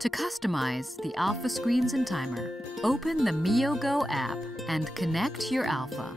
To customize the Alpha screens and timer, open the MioGo app and connect your Alpha.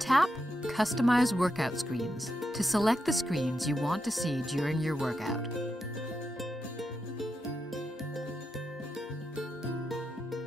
Tap Customize Workout Screens to select the screens you want to see during your workout.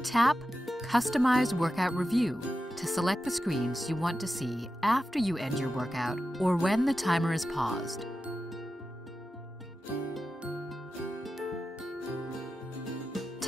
Tap Customize Workout Review to select the screens you want to see after you end your workout or when the timer is paused.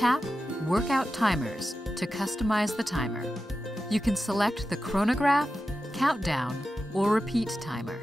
Tap Workout Timers to customize the timer. You can select the chronograph, countdown, or repeat timer.